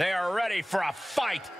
They are ready for a fight.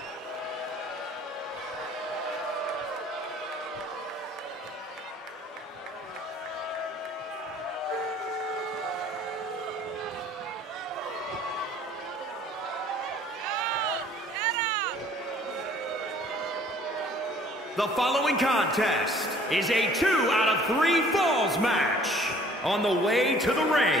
The following contest is a two out of three falls match on the way to the ring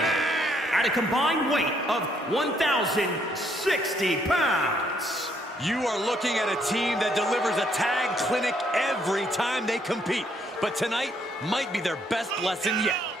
at a combined weight of 1,060 pounds. You are looking at a team that delivers a tag clinic every time they compete. But tonight might be their best lesson yet.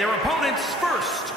Their opponents first,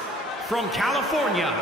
from California,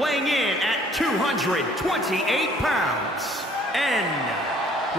weighing in at 228 pounds, and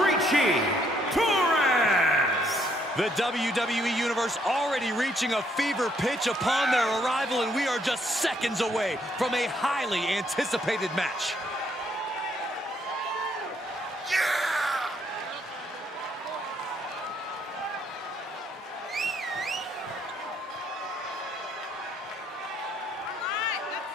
Richie Torres. The WWE Universe already reaching a fever pitch upon their arrival, and we are just seconds away from a highly anticipated match.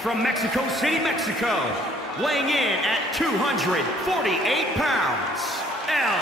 from Mexico City, Mexico, weighing in at 248 pounds, El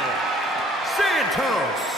Santos.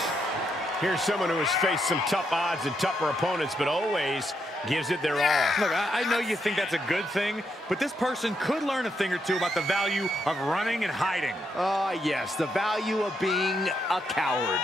Here's someone who has faced some tough odds and tougher opponents, but always gives it their all. Look, I, I know you think that's a good thing, but this person could learn a thing or two about the value of running and hiding. Ah, yes, the value of being a coward.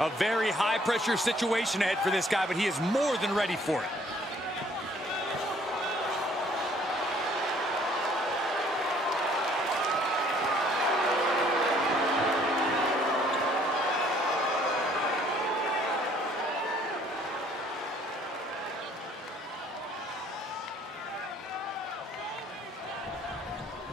A very high-pressure situation ahead for this guy, but he is more than ready for it.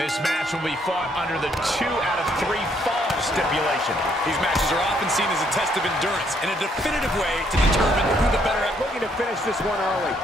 This match will be fought under the two out of three fall stipulation. These matches are often seen as a test of endurance and a definitive way to determine who the better at. Looking to finish this one early.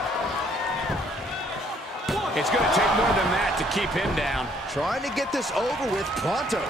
It's going to take more than that to keep him down. Trying to get this over with pronto.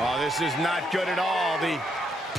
Oh, this is not good at all. The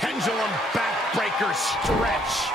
pendulum backbreaker stretch.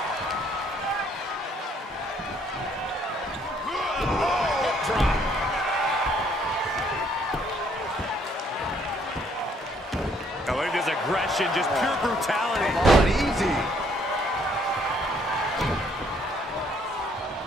Look at his aggression, just pure brutality. Come on, easy.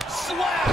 Slap!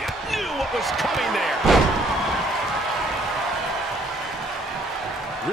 Yeah, knew what was coming there.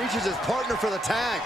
Reaches his partner for the tag.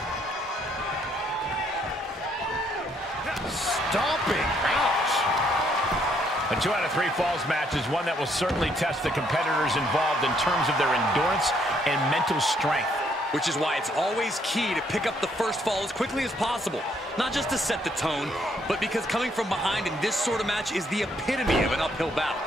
A two out of three falls match is one that will certainly test the competitors involved in terms of their endurance and mental strength. Which is why it's always key to pick up the first fall as quickly as possible. Not just to set the tone, but because coming from behind in this sort of match is the epitome of an uphill battle.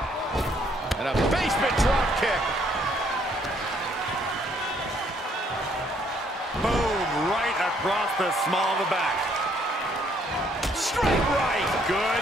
And a basement drop kick. Boom, right across the small of the back. Straight right. Good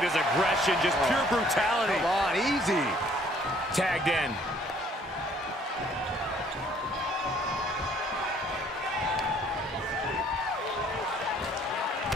Oh, at this aggression, just oh. pure brutality. Come on, easy. Tagged in.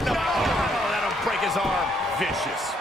No, oh, that'll break his arm. Vicious.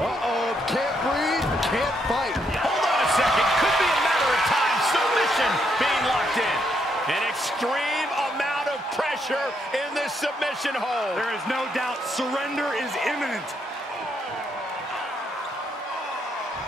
Uh-oh, can't breathe, can't fight. Hold on a second. Could be a matter of time. Submission being locked in. An extreme amount of pressure submission hold. There is no doubt surrender is imminent.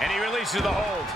And he releases the hold.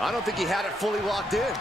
I don't think he had it fully locked in.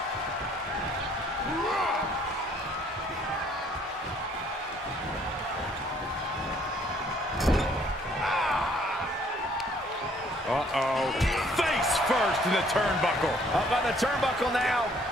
Uh-oh. Face first in the turnbuckle. Up on the turnbuckle now.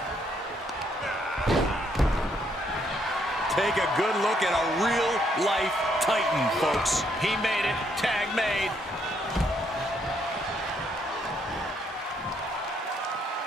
Take a good look at a real-life Titan, folks. He made it. Tag made.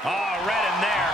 Oh, red in there.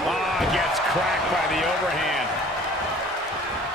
Oh, gets cracked by the overhand.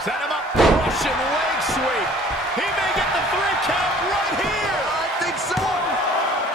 Set him up. Russian leg sweep. He may get the three count right here. I think so.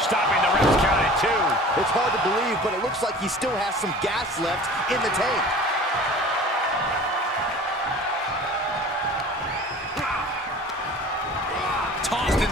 Stopping the ref's count at two. It's hard to believe, but it looks like he still has some gas left in the tank.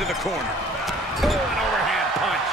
Into the corner. Oh, an overhand punch.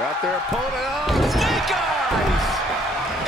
Got their opponent on. Snake eyes.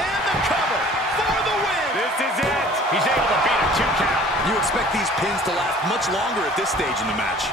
And the cover for the win. This is it. He's able to beat a two count. You expect these pins to last much longer at this stage in the match.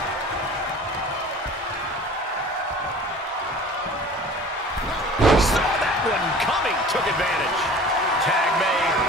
Saw that one coming. Took advantage. Tag made.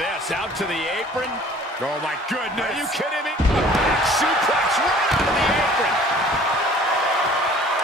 This. Out to the apron. Oh, my goodness. Are you kidding me? Suplex right onto the apron.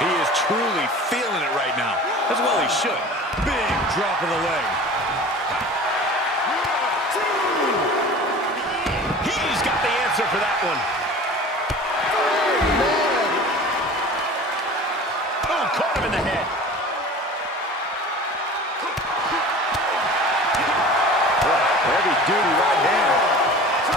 He is truly feeling it right now. As well he should. Big drop of the leg.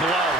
Blow.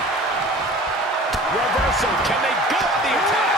Reversal. Can they go on the attack?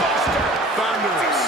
Buster. Thunderous.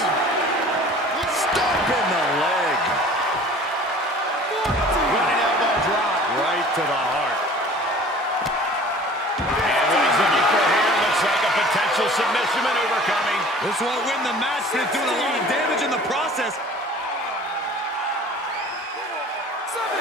This won't win the match. They're doing a lot of damage in the process.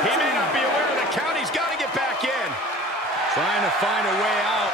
He may not be aware of the count. He's got to get back in. Trying to find a way out.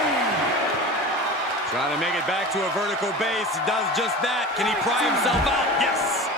18. Trying to make it back to a vertical base. He does just that. Can he pry himself out? Yes.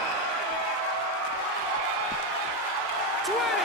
20.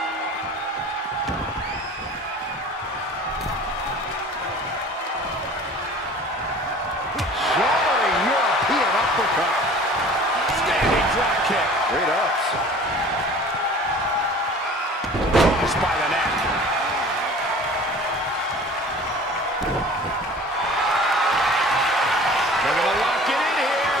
They're going to lock it in here.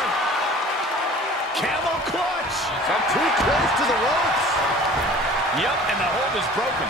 Camel clutch. I'm too close to the ropes. Yep, and the hold is broken.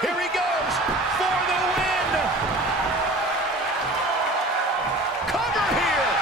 Here he goes for the win. Cover here.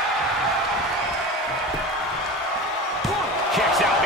Kicks out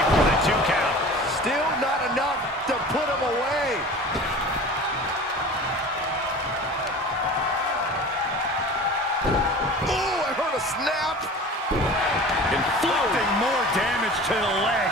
more damage to the leg.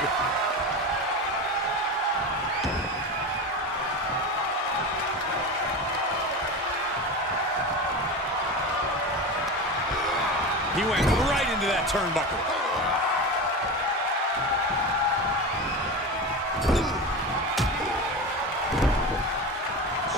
He went right into that turnbuckle.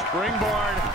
Springboard.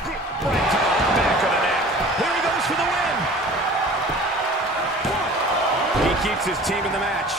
Keeps his team in the match.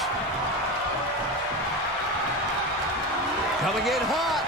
Coming in hot.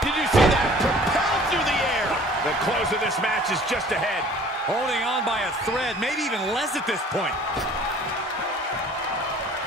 Did you see that? Propelled through the air. The close of this match is just ahead. Holding on by a thread, maybe even less at this point.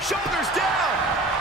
Shoulders down.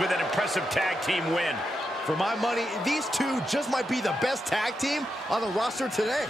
With an impressive tag team win. For my money, these two just might be the best tag team on the roster today.